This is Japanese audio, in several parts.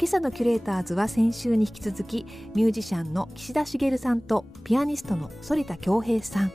今朝のキュレーターズは先週に引き続きミュージシャンの岸田茂さんとピアニストの反田恭平さん。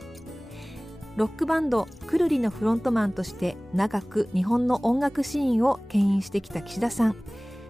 ロックバンドくるりのフロントマンとして長く日本の音楽シーンを牽引してきた岸田さん。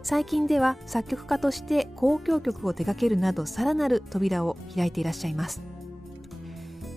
最近では作曲家として交響曲を手掛けるなどさらなる扉を開いていらっしゃいます。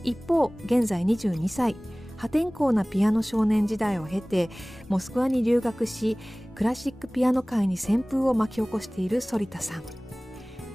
一方現在22歳。破天荒なピアノ少年時代を経てモスクワに留学しクラシックピアノ界に旋風を巻き起こしている反田さん。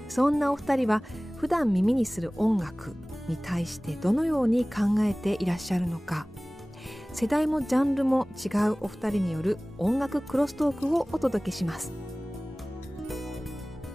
そんなお二人は普段耳にする音楽に対してどのように考えていらっしゃるのか。世代もジャンルも違うお二人による音楽クロストークをお届けします。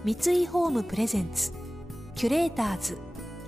三井ホームプレゼンツキュレーターズ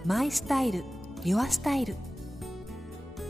マイスタイルユアスタイル。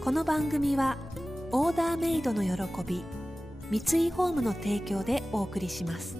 この番組はオーダーメイドの喜び三井ホームの提供でお送りします。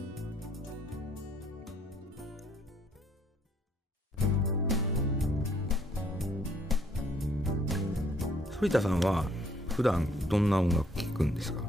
反田さんは普段どんな音楽聴くんですか？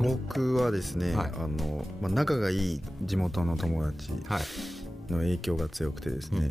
僕はですね、はい。あのまあ、仲がいい地元の友達はい。の影響が強くてですね、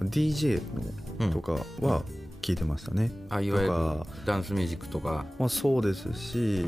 DJ のとかは聞いてましたね、あいわゆるダンスミュージックとか。まあ、そうですし、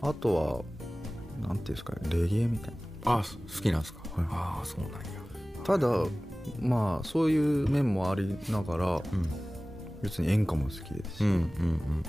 あとはなんていうんですかねレゲエみたいな。あ好きなんですか、はい。ああそうなんや。ただまあそういう面もありながらうん。別に演歌も好きですし、うんうんうん。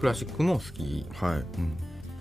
クラシックも好き、はい。うん、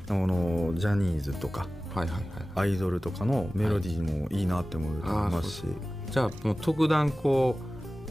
あのジャニーズとかはいはいはい。アイドルとかのメロディーもいいなって思いますし、じゃあもう特段こう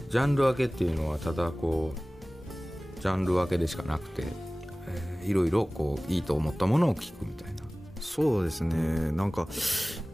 ジャンル分けっていうのはただこうジャンル分けでしかなくて、えーいろいろこういいと思ったものを聞くみたいな。そうですね。なんか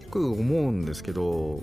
僕思うんですけど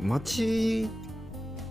街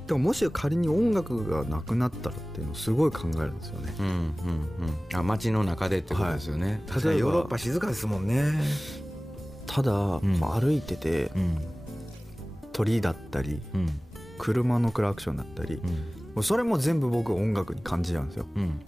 でももし仮に音楽がなくなったらっていうのをすごい考えるんですよね。うんうんうん。あ街の中でってことですよね、確かにヨーロッパ静かですもんね。ただ、ん。歩いててうん。鳥だったりうん車のクラクションだったりうん。それも全部僕音楽に感じちゃうんですよ。うん。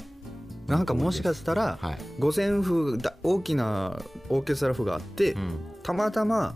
なんかもしかしたらはい、五線譜だ大きなオーケストラ譜があって、うん。たまたま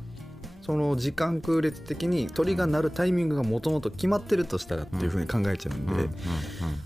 その時間空列的に鳥が鳴るタイミングがもともと決まってるとしたらっていうふうに考えちゃうんで、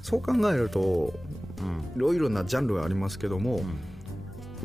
そう考えるとうん。いろいろなジャンルがありますけども、う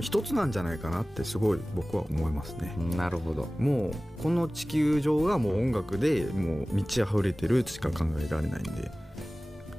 一つなんじゃないかなってすごい僕は思いますね。んなるほど。もうこの地球上がもう音楽でもう満ち溢れてるしか考えられないんで、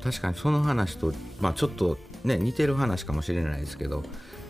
確かにその話と、まあ、ちょっとね似てる話かもしれないですけど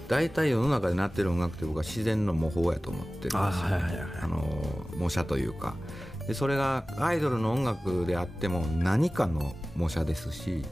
大体世の中でなってる音楽って僕は自然の模倣やと思ってるんですよ、あはいはいはいあの模写というか。でそれがアイドルの音楽であっても何かの模写ですし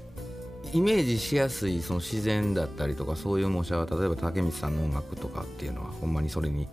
イメージしやすいその自然だったりとかそういう模写は例えば竹光さんの音楽とかっていうのはほんまにそれに、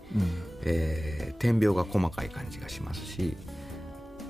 えー点描が細かい感じがしますし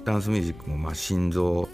ダンスミュージックもまあ心臓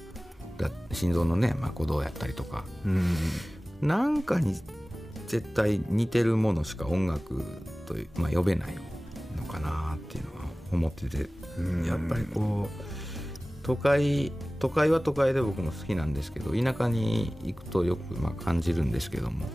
だ心臓のね、まあ、鼓動やったりとかうん。なんかに絶対似てるものしか音楽とまあ、呼べないのかなっていうのは思っててうん。やっぱりこう都会都会は都会で僕も好きなんですけど田舎に行くとよくまあ感じるんですけども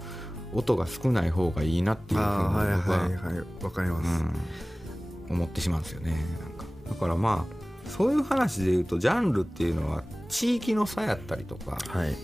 音が少ない方がいいなっていうふうにあーはい僕ははいはいわかります、うん、思ってしまうんですよね。なんかだからまあそういう話で言うとジャンルっていうのは地域の差やったりとかはい。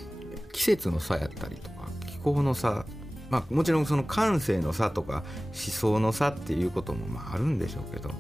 季節の差やったりとか気候の差まあもちろんその感性の差とか思想の差っていうこともまああるんでしょうけど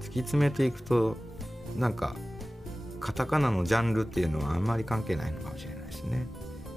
突き詰めていくとなんかカタカナのジャンルっていうのはあんまり関係ないのかもしれないですね。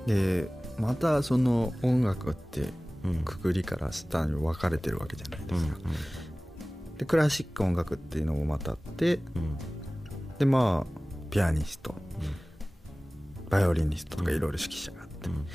でまたその音楽ってうん。くくりから下に分かれてるわけじゃないですか、うでクラシック音楽っていうのもまたあってんうん。でまあピアニストバイオリニストとかいろいろ指揮者があって、うん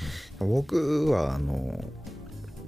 僕はあの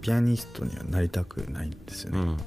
ピアニストにはなりたくないんですよね、うんうん。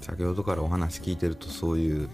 先ほどからお話聞いてるとそういう、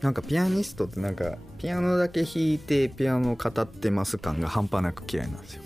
なんかピアニストってなんかピアノだけ弾いてピアノを語ってます感が半端なく嫌いなんですよ。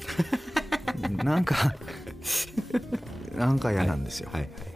なんかなんか嫌なんですよ、はいはいはい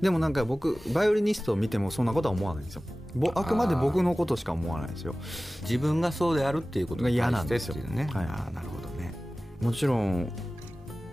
でもなんか僕バイオリニストを見てもそんなことは思わないんですよ。ぼあくまで僕のことしか思わないですよ。自分がそうであるっていうことが嫌なんですよ。ね、はい。ああなるほどね。もちろん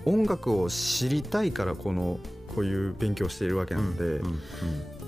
音楽を知りたいからこのこういう勉強をしているわけなので、うん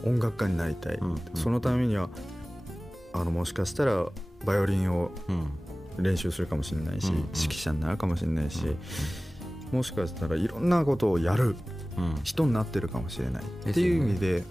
うん。音楽家になりたい、うんうん。そのためにはあのもしかしたらバイオリンをうん。練習するかもしれないし、うんうん。指揮者になるかもしれないし、うんもしかしたらいろんなことをやるうん。人になってるかもしれない。っていう意味で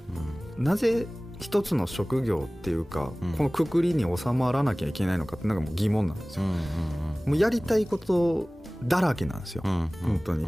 なぜ一つの職業っていうか、うん。このくくりに収まらなきゃいけないのかってなんかもう疑問なんですよ、もうやりたいことだらけなんですよ、本当に。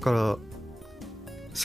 から好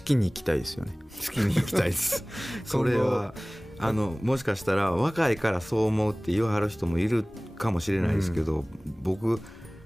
きに行きたいですよね。好きに行きたいです。それはあのもしかしたら若いからそう思うって言わはる人もいるかもしれないですけど、僕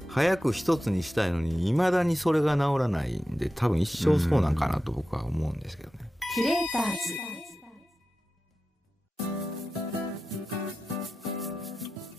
早く一つにしたいのにいまだにそれが治らないんで多分一生そうなんかなと僕は思うんですけどね。キュレーター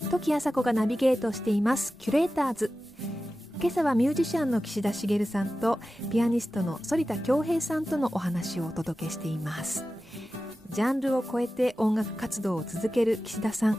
ズ。時あさこがナビゲートしていますキュレーターズ。今朝はミュージシャンの岸田茂さんとピアニストの反田恭平さんとのお話をお届けしていますジャンルを超えて音楽活動を続ける岸田さん。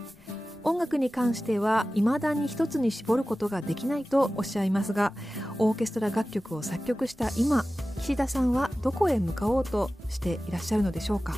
音楽に関しては未だに一つに絞ることができないとおっしゃいますがオーケストラ楽曲を作曲した今岸田さんはどこへ向かおうとしていらっしゃるのでしょうか？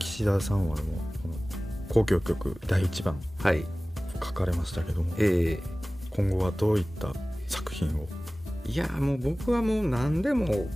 岸田さんはでもこの交響曲第1番はい、書かれましたけどもえ今後はどういった作品を？ーいやもう僕はもう何でも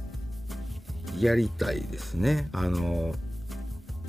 やりたいですね。あの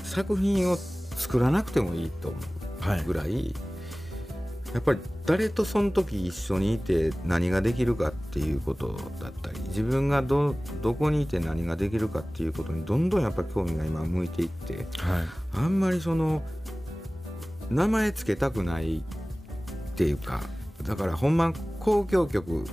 作品を作らなくてもいいと思うはいぐらい、やっぱり誰とその時一緒にいて何ができるかっていうことだったり自分がどどこにいて何ができるかっていうことにどんどんやっぱ興味が今向いていってはいあんまりその名前つけたくないっていうかだからほんま交響曲っ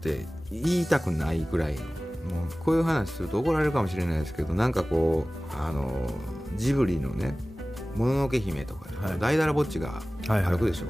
て言いたくないぐらいのもうこういう話すると怒られるかもしれないですけどなんかこうあのジブリのね「もののけ姫」とかで、はい。大だらぼっちがはいはい。歩くでしょ、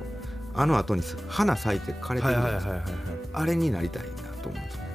あの後に花咲いて枯れてるじゃないですか、はいあれになりたいなと思うんですよね。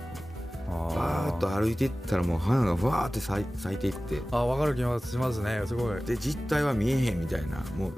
バあー。ッと歩いていったらもう花がわーって咲いていって。あ分かる気がしますね。すごい。で実態は見えへんみたいなもう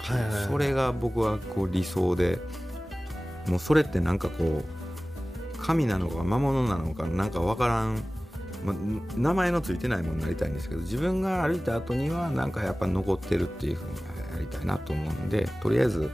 はいはい。それが僕はこう理想でもうそれってなんかこう神なのか魔物なのかなんか分からん、ま、名前のついてないものになりたいんですけど自分が歩いた後にはなんかやっぱ残ってるっていうふうにやりたいなと思うんでとりあえず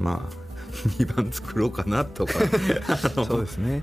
まあ 2番作ろうかなとか。そうですね。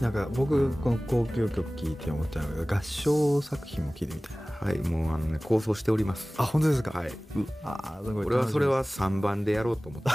なんか僕この交響曲聴いて思ったのが合唱作品も聴いてみたいな。はいもうあのね構想しております。あ本当ですか？はい。あーすごい俺はそれは3番でやろうと思って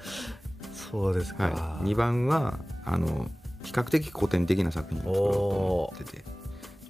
そうですか、はい、2番はあの比較的古典的な作品を作ろうと思ってて。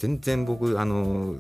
全然僕あの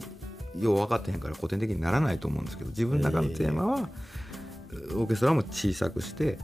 よう分かってへんから古典的にならないと思うんですけど自分の中のテーマは、オーケストラも小さくして、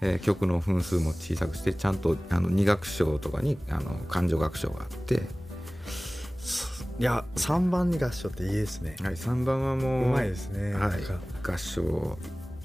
えー曲の分数も小さくしてちゃんとあの2楽章とかにあの感情楽章があって、いや3番に合唱っていいですね。はい、3番はもううまいですね。はい、合唱。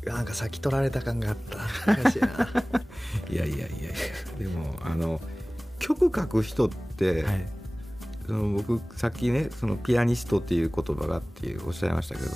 なんか先取られた感があった。いやいやいやいや。でもあの曲書く人って、はい。その僕さっきねそのピアニストっていう言葉がっていうおっしゃいましたけど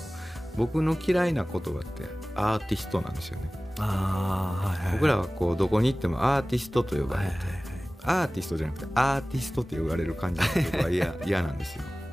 僕の嫌いな言葉ってアーティストなんですよね、ああはいはい。僕らはこうどこに行ってもアーティストと呼ばれて、はいはいはい。アーティストじゃなくてアーティストって言われる感じが僕は嫌嫌なんですよ。うん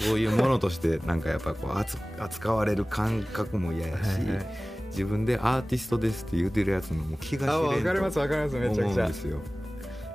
そういうものとしてなんかやっぱこう扱扱われる感覚も嫌やし、はいはい。自分でアーティストですって言うてるやつのもう気が知あれんとわかりますわかりますめちゃくちゃ。思うんですよ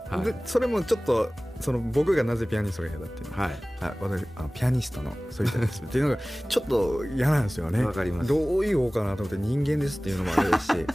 はい。でそれもちょっとその僕がなぜピアニストが嫌だっていうの。は、はい。はい、私あピアニストの反田ですっていうのがちょっと嫌なんですよね。わかります。どう言おうかなと思って人間ですっていうのもあれですし。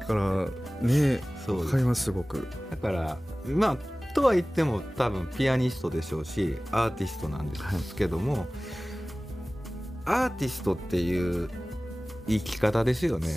だからねわかりますすごくだからまあとは言っても多分ピアニストでしょうしアーティストなんですけども、アーティストっていう生き方ですよね、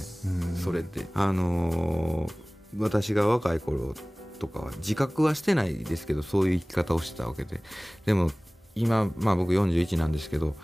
それって。あのー私が若い頃とかは自覚はしてないですけどそういう生き方をしてたわけで。でも今、まあ、僕41なんですけど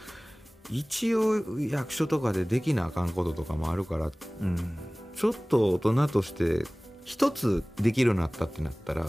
一応役所とかでできなあかんこととかもあるからうん。ちょっと大人として一つできるようになったってなったら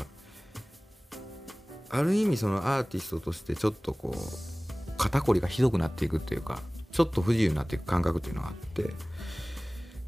ある意味そのアーティストとしてちょっとこう肩こりがひどくなっていくっていうかちょっと不自由になっていく感覚っていうのがあって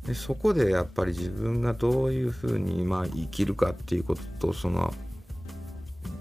でそこでやっぱり自分がどういうふうにまあ生きるかっていうこととその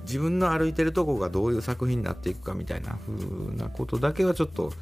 自分の歩いてるとこがどういう作品になっていくかみたいなふうなことだけはちょっと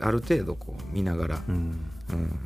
ある程度こう見ながら、うん。うん、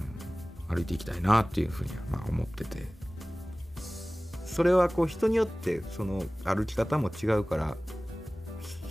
歩いていきたいなっていうふうにはまあ思ってて。それはこう人によってその歩き方も違うから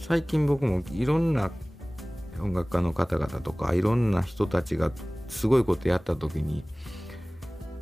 最近僕もいろんな音楽家の方々とかいろんな人たちがすごいことやった時に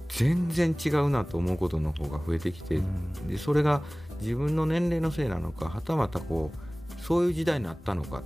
全然違うなと思うことの方が増えてきて、でそれが自分の年齢のせいなのかはたまたこうそういう時代になったのかっ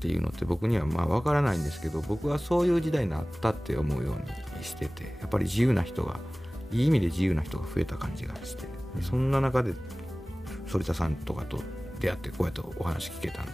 ていうのって僕にはまあ分からないんですけど僕はそういう時代になったって思うようにしててやっぱり自由な人がいい意味で自由な人が増えた感じがしてでそんな中で反田さんとかと出会ってこうやってお話聞けたんで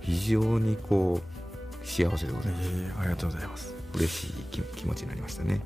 非常にこう幸せでございます。えーありがとうございます。嬉しい気気持ちになりましたね。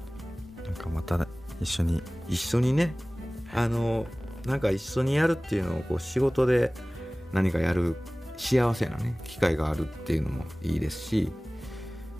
なんかまた一緒に。一緒にね。あのなんか一緒にやるっていうのをこう仕事で何かやる幸せなね機会があるっていうのもいいですし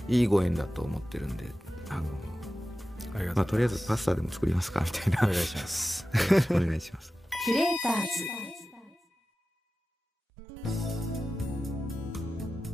いいご縁だと思ってるんであの、ありがまあ、とりあえずパスタでも作りますかみたいな。お願いします。お願いします。キュレーターズ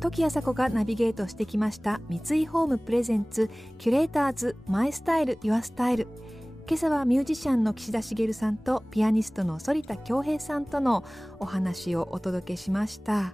時あさこがナビゲートしてきました三井ホームプレゼンツキュレーターズマイスタイルユアスタイル。今朝はミュージシャンの岸田茂さんとピアニストの反田恭平さんとのお話をお届けしました。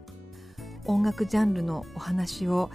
音楽ジャンルのお話を、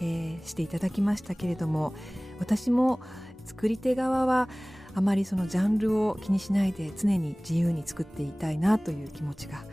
えーしていただきましたけれども私も作り手側はあまりそのジャンルを気にしないで常に自由に作っていたいなという気持ちが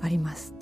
あります、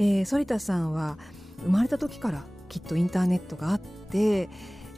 えー、反田さんは生まれた時からきっとインターネットがあって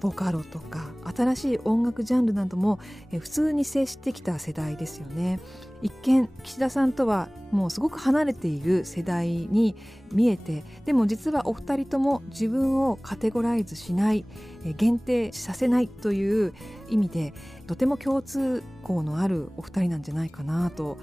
ボカロとか新しい音楽ジャンルなどもえ普通に接してきた世代ですよね。一見岸田さんとはもうすごく離れている世代に見えてでも実はお二人とも自分をカテゴライズしないえ限定させないという意味でとても共通項のあるお二人なんじゃないかなと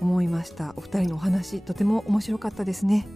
思いました。お二人のお話とても面白かったですね。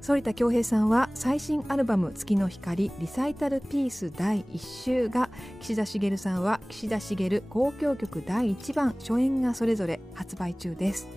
反田恭平さんは最新アルバム「月の光リサイタルピース第1週が岸田茂さんは岸田茂交響曲第1番初演がそれぞれ発売中です。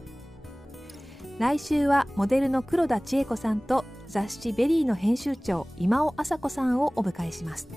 来週はモデルの黒田知永子さんと雑誌「VERY」の編集長今尾朝子さんをお迎えします。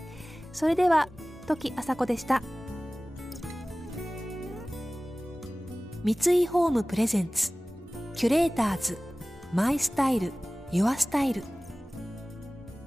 それでは土岐麻子でした。三井ホーム presents キュレーターズ My Style Your Style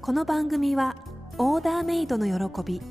この番組はオーダーメイドの喜び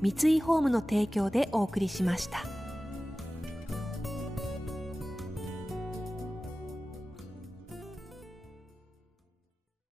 三井ホームの提供でお送りしました。